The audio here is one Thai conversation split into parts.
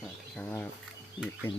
สวัสดีครับนี่เป็น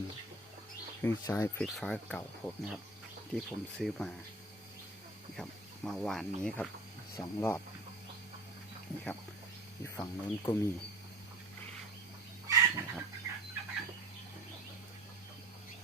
เครื่องใช้ไฟฟ้าเก่าผมนะครับ ที่ผมซื้อมาครับมาวานนี้ครับสองรอบนี่ครับที่ฝั่งโน้นก็มีนะครับ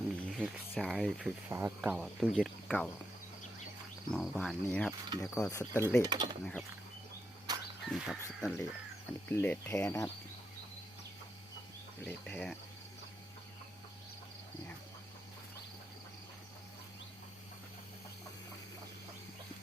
มีเครื่องใช้ไฟฟ้าเก่าตู้เย็นเก่ามาวานนี้ครับ แล้วก็สแตนเลสนะครับนี่ครับสแตนเลสอันนี้เป็นเลสแท้นะครับ เลดแท้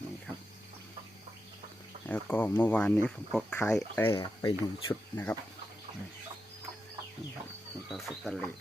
นี่ครับ แล้วก็เมื่อวานนี้ผมก็คายแอร์ไปหนึ่งชุดนะครับ นี่ครับนี่ก็สตนเลส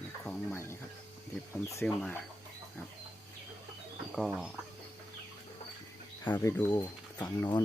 นี่ของใหม่ครับที่ผมซื้อมาครับก็พาไปดูฝั่งโน้น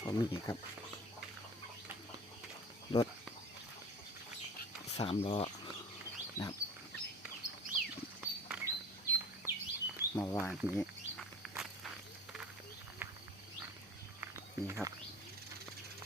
ก็มีครับ รถ สามล้อนะครับมาวานนี้ นี่ครับ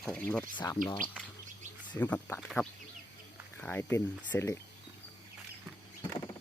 โขงรถสามล้อ ซื้อมาตัดครับ ขายเป็นเซเล็ก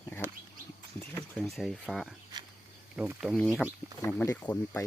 นะครับที่เครื่องใช้ไฟฟ้า ลงตรงนี้ครับ ยังไม่ได้ขนไป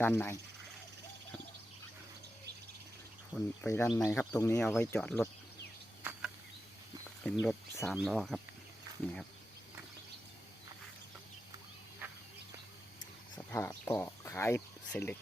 ด้านในคนไปด้านในครับ ตรงนี้เอาไว้จอดรถ เป็นรถสามล้อครับ นี่ครับ สภาพก็ขายเซเล็ก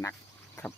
หนักครับ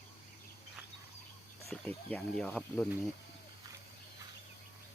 เซเล็กอย่างเดียวครับรุ่นนี้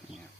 นี่ครับ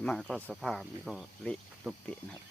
สวนมากก็สภาพนี่ก็เละตุกเปะนะครับ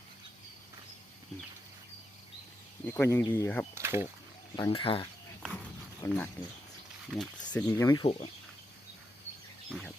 นี่ก็ยังดีครับโผกหลังคาก็หนักอยู่ยังเส้นยังไม่ผุอะนี่ครับ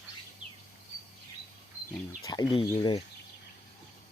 ยังใช้ดีอยู่เลย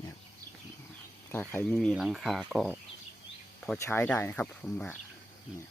เนี่ยครับถ้าใครไม่มีหลังคาก็พอใช้ได้นะครับผมว่าเนี่ย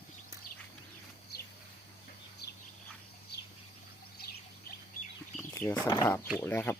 คือสภาพผุแล้วครับ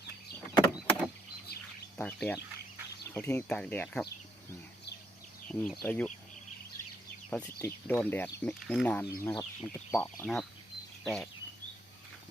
ตากแดดเขาทิ้งตากแดดครับนี่มันหมดอายุพลาสติกโดนแดดไม่ไม่นานนะครับ มันจะเปาะนะครับ แตก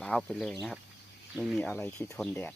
ร้าวไปเลยนะครับ ไม่มีอะไรที่ทนแดด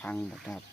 พังหมดนะครับ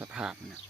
สภาพนะ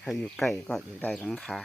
ใครอยู่ใกล้ก็อยู่ได้หลังคา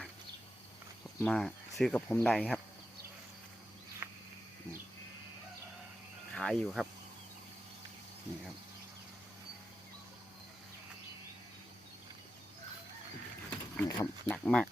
มาซื้อกับผมได้ครับ ขายอยู่ครับ นี่ครับ นี่ครับ หนักมาก